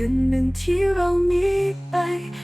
คืนหนึ่งที่เรามีไป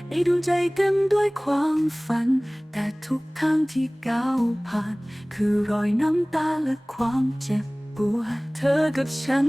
ในดวงใจเต็มด้วยความฝัน แต่ทุกครั้งที่ก้าวผ่าน คือรอยน้ำตาและความเจ็บปวดเธอกับฉัน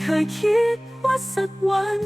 เคยคิดว่าสักวัน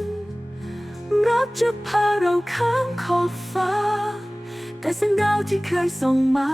รักจะพาเราข้ามขอบฟ้า แต่แสงดาวที่เคยส่งมา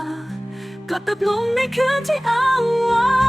กลับตกลงในคืนที่อ้างว้าง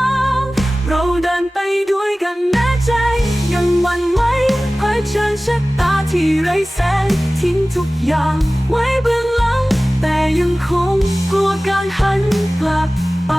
ชะตาที่ไร้แสงทิ้งทุกอย่างไว้เบื้องหลัง แต่ยังคงกลัวการหันกลับไป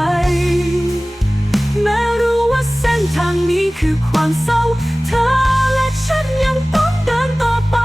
แม้รู้ว่าเส้นทางนี้คือความเศร้า เธอและฉันยังต้องเดินต่อไป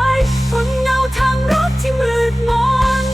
ทนเงาทางรักที่มืดมน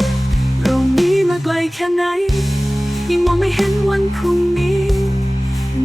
เรามีมาไกลแค่ไหนยังมองไม่เห็นวันพรุ่งนี้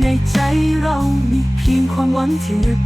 ในใจเรามีเพียงความหวังที่รึก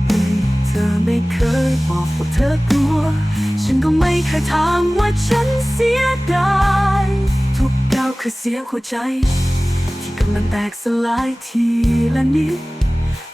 เธอไม่เคยบอกว่าเธอกลัว ฉันก็ไม่เคยถามว่าฉันเสียดายทุกดาวคือเสียงหัวใจ ที่กำลังแตกสลายทีละนิด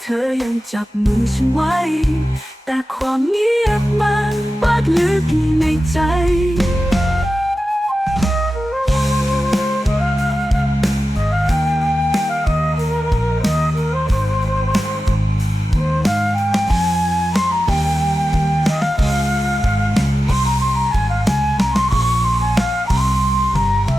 เธอยังจับมือฉันไว้ แต่ความเงียบมันบาดลึกในใจ